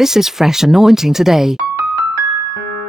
This is Fresh Anointing Today.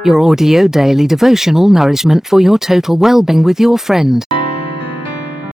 Your audio daily devotional nourishment for your total well-being with your friend.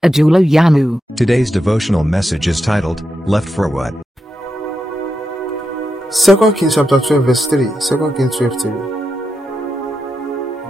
Ajulo Yanu. Today's devotional message is titled, Left for What? 2 Kings chapter 12 verse 3. 2 Kings 12 3.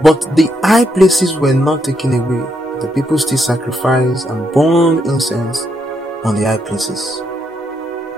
But the high places were not taken away. The people still sacrificed and burned incense on the high places.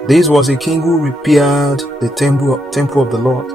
This was a king who repaired the temple, temple of the Lord.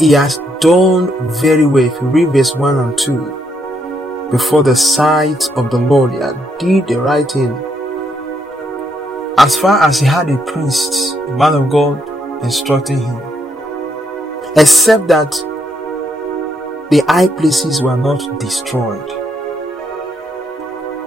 He has done very well. If you read verse 1 and 2, before the sight of the Lord, he had did the right thing. As far as he had a priest, a man of God, instructing him, except that the high places were not destroyed,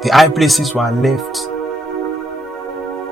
the high places were left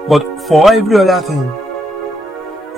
but for every other thing,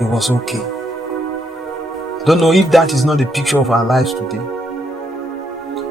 it was okay. I don't know if that is not the picture of our lives today.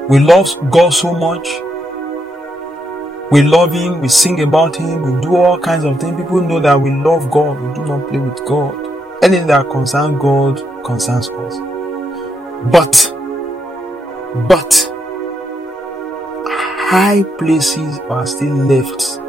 We love God so much. We love Him, we sing about Him, we do all kinds of things. People know that we love God, we do not play with God. Anything that concerns God concerns us. But, but, high places are still left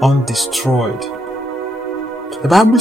undestroyed. The Bible,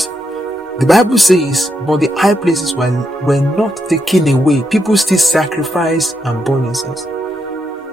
the Bible says, but the high places were, were not taken away. People still sacrifice and burn incense.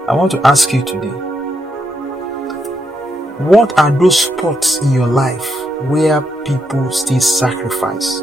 I want to ask you today, what are those spots in your life where people still sacrifice?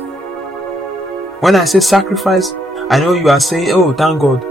When I say sacrifice, I know you are saying, oh, thank God,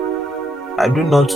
I do not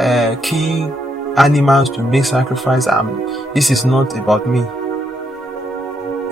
uh, kill animals to make sacrifice. Um, this is not about me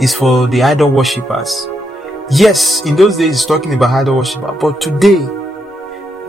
is for the idol worshippers. Yes, in those days it's talking about idol worshipper, but today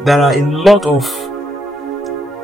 there are a lot of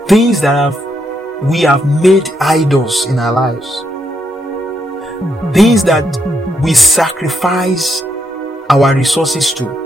things that have we have made idols in our lives. Things that we sacrifice our resources to.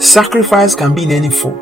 Sacrifice can be in any form.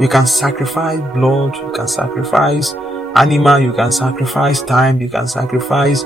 You can sacrifice blood, you can sacrifice animal, you can sacrifice time, you can sacrifice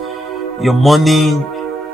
your money,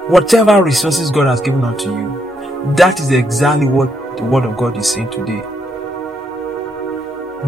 whatever resources God has given unto you. That is exactly what the Word of God is saying today.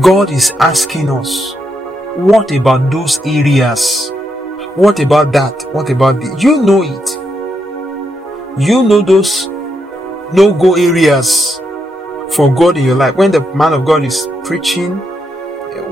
God is asking us, what about those areas? What about that? What about the? You know it. You know those no go areas for God in your life. When the man of God is preaching,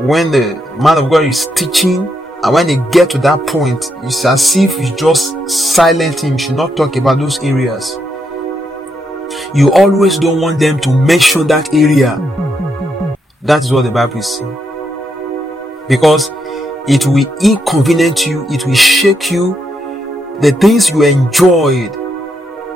when the man of God is teaching, and when they get to that point, it's as if you just silent him. You should not talk about those areas. You always don't want them to mention that area. That is what the Bible is saying. Because it will inconvenience you, it will shake you. The things you enjoyed,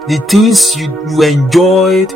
the things you, you enjoyed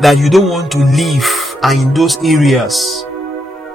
that you don't want to leave are in those areas.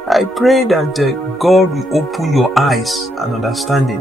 I pray that uh, God will open your eyes and understanding.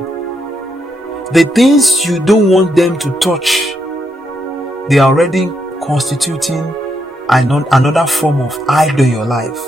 The things you don't want them to touch, they are already constituting another form of idol in your life.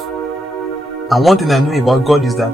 And one thing I know about God is that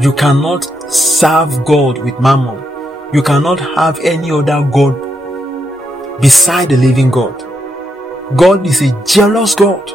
you cannot serve God with mammon. You cannot have any other God beside the living God. God is a jealous God.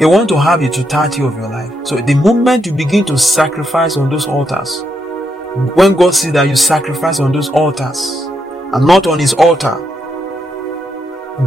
You want to have the totality of your life. So the moment you begin to sacrifice on those altars, when God sees that you sacrifice on those altars and not on his altar,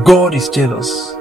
God is jealous.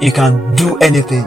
He can do anything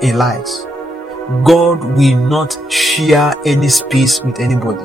he likes. God will not share any space with anybody.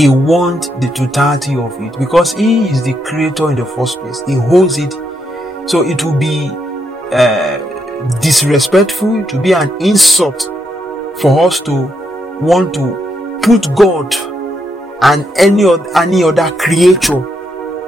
He wants the totality of it because He is the creator in the first place. He holds it. So it will be uh, disrespectful, to be an insult for us to want to put God and any other, any other creature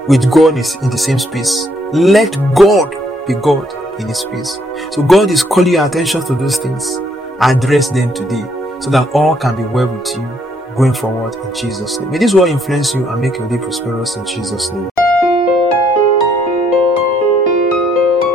with God is in the same space. Let God be God in his space. So God is calling your attention to those things. Address them today so that all can be well with you going forward in Jesus' name. May this word influence you and make your day prosperous in Jesus' name.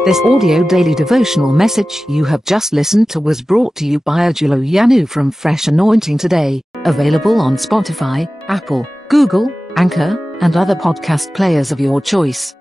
This audio daily devotional message you have just listened to was brought to you by Ajulo Yanu from Fresh Anointing Today, available on Spotify, Apple, Google, Anchor, and other podcast players of your choice.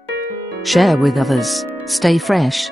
Share with others. Stay fresh.